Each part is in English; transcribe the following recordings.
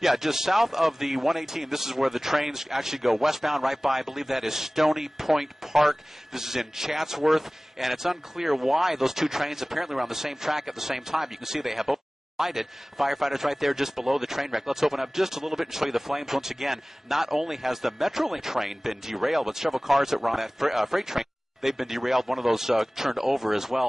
Yeah, just south of the 118. This is where the trains actually go westbound, right by. I believe that is Stoney Point Park. This is in Chatsworth, and it's unclear why those two trains apparently were on the same track at the same time. You can see they have both lighted. Firefighters right there just below the train wreck. Let's open up just a little bit and show you the flames once again. Not only has the Metrolink train been derailed, but several cars that were on that fr- uh, freight train. They've been derailed. One of those uh, turned over as well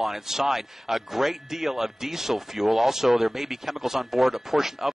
on its side. A great deal of diesel fuel. Also, there may be chemicals on board. A portion of